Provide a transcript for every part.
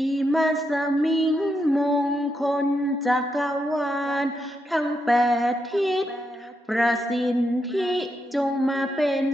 อิมาสมิงมงคลจักรวาล ทั้งแปดทิศ ประสิทธิจงมาเป็น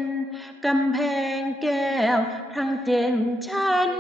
กำแพงแก้ว ทั้งเจนชั้น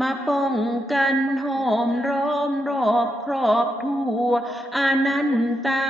มาป้องกันหอมร้อมรอบครอบทั่วอนันตา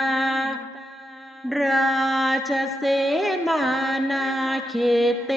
ราชเสมานาเขเต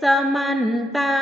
สมันตา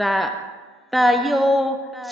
สะ ตโย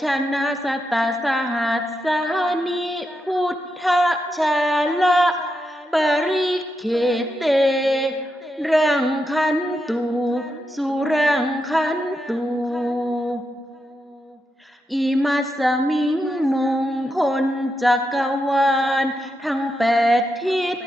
ชนะสตาสหัสสานิพุทธชาละปริเขเต รังคันตูสุรังคันตูอิมัสสมิงมงคลจักรวาล ทั้งแปดทิศ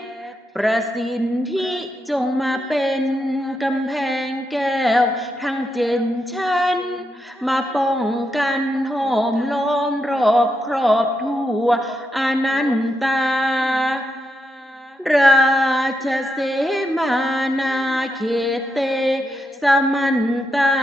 ประสิทธิจงมาเป็นกำแพงแก้ว ทั้งเจนชั้น มาป้องกันหอมล้อมรอบครอบทั่วอนันตา ราชเสมานาเขเต สมันตา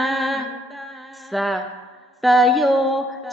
สะตโย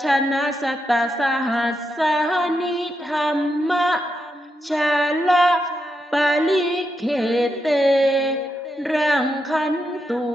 ชนะสตาสหัสสานิธรรมะ ชาละปาลิเขเต รังคันตู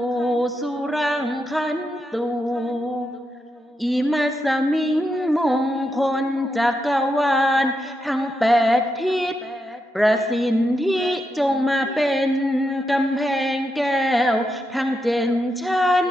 สุรังคันตูอิมัสมิงมงคลจักรวาล ทั้งแปดทิศ ประสิทธิจงมาเป็นกำแพงแก้ว ทั้งเจนชั้น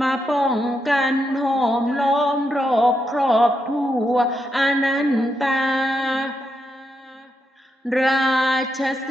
มาป้องกันหอมล้อมรอบครอบทั่วอนันตา ราชเส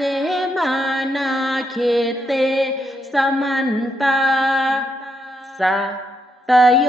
มานาเขเต สมันตาสะตโย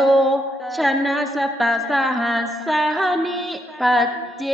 ชนะสตาสหัสสานิปัจเจ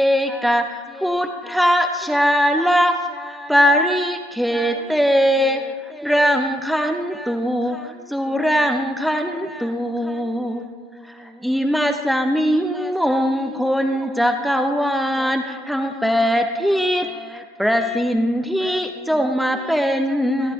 กพุทธชาละปริเขเต รังคันตูสุรังคันตูอิมาสมิงมงคลจักรวาลทั้งแปดทิศ ประสิทธิจงมาเป็น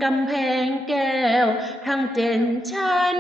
กำแพงแก้ว ทั้งเจนชั้น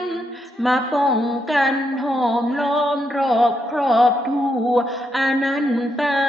มาป้องกันหอมล้อมรอบครอบทั่วอนันตา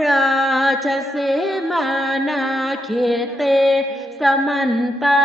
ราชเสมานาเขเต สมันตา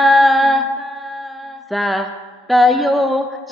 สะตโย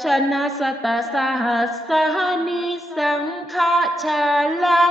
ชนะสตาสหัสสานิสังฆชาละ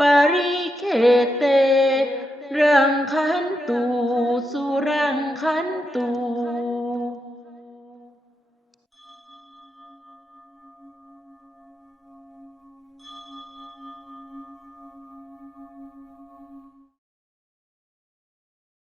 ปริเคเต รังคันตูสุรังคันตู